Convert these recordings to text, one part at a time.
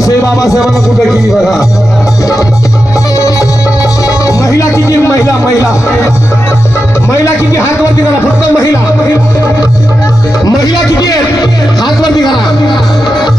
सभा कुठं केली बघा. महिला किती महिला महिला. महिला किती हातवरती करा फक्त महिला. महिला किती आहेत? हातवरती करा.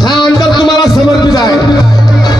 हा अंतर तुम्हाला समर्पित आहे.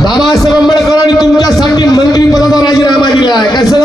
बाबासाहेब आंबेडकरांनी तुमच्यासाठी मंत्री पदाचा राजीनामा दिला आहे. कसं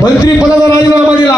मंत्री पदाचा राजीनामा दिला.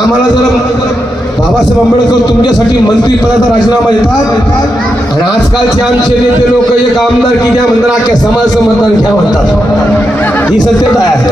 आम्हाला जर बाबासाहेब आंबेडकर तुमच्यासाठी मंत्री पदाचा राजीनामा देतात. आणि आजकालचे आमचे नेते लोक एक आमदार की द्या म्हणतात अख्ख्या समाजाचं मतदान घ्या म्हणतात. ही सत्यता आहे.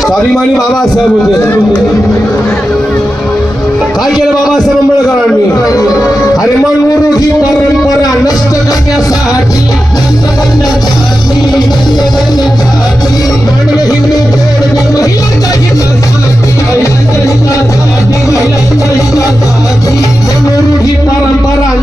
स्वाभिमानी बाबासाहेब होते.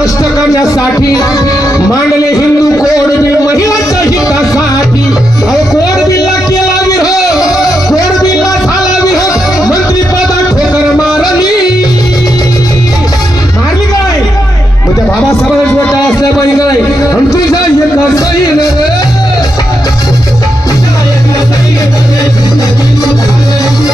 नष्ट करण्यासाठी मांडले हिंदू कोड महिलांच्या हितासाठी. अहो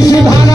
সুধার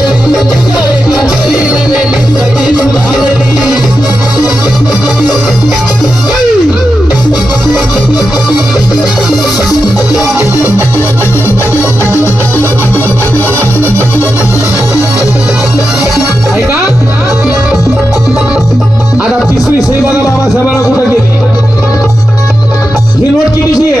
ही नोट कितीची आहे?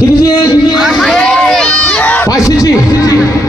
कितीची आहे? पाचशेची.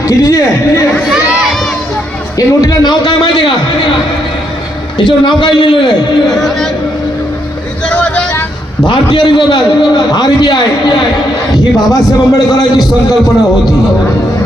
कितीची आहे? हे नोटीला नाव काय माहिती आहे का? याच्यावर नाव काय लिहिलेलं आहे? भारतीय रिझर्व्ह बँक आरबीआय ही बाबासाहेब आंबेडकरांची संकल्पना होती.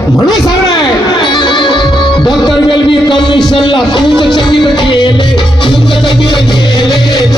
म्हणून सांगणार डॉक्टर वेलबी कमिशनला तुमचं चकित केले तुमचं चकित केले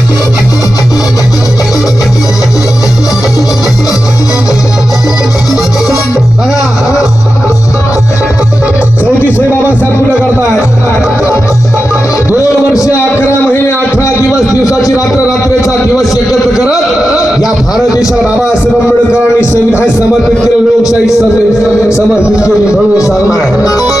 समर्पित लोकशाही सभे समर्पित केली म्हणून सांगणार.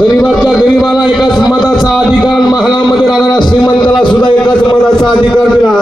गरीबातल्या गरीबाला एकाच मताचा अधिकार महालामध्ये राहणारा श्रीमंताला सुद्धा एकाच मताचा अधिकार दिला.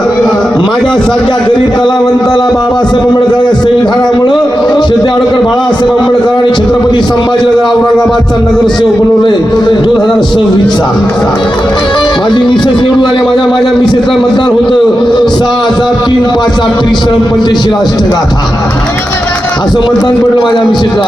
माझ्या सारख्या गरीब कलावंताला बाबासाहेब आंबेडकर या संविधानामुळं श्रद्धे आडकर बाळासाहेब आंबेडकर आणि छत्रपती संभाजीनगर औरंगाबादचा नगरसेवक बनवले दोन हजार सव्वीसचा. माझी मिसेस निवडून आल्या माझ्या माझ्या मिसेसला मतदान होतं. सहा हजार तीन पाच आठ त्रिशरण पंच्याऐंशी राष्ट्रगाथा असं मतदान पडलं माझ्या मिसेसला.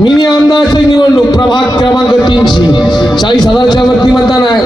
मिनी आमदाराची निवडणूक प्रभाग क्रमांक तीनशे चाळीस हजारच्या वरती मतदान आहे.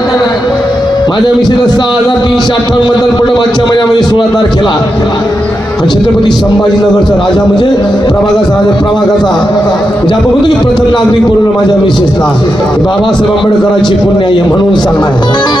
माझ्या मिसेसला सहा हजार तीनशे अठ्ठावन्न मतदान पडलं मागच्या महिन्यामध्ये सोळा तारखेला. आणि छत्रपती संभाजीनगरचा राजा म्हणजे प्रभागाचा राजा प्रभागाचा. म्हणजे आपण म्हणतो की प्रथम नागरिक बनवलं माझ्या मिसेसला. बाबासाहेब आंबेडकरांची पुण्य आहे म्हणून सांगणार.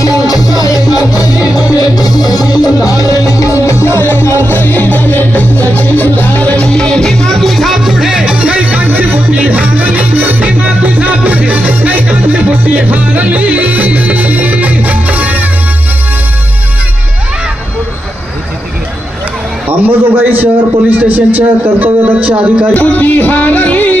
अंबाजोगाई शहर पोलीस स्टेशनच्या कर्तव्यदक्ष अधिकारी.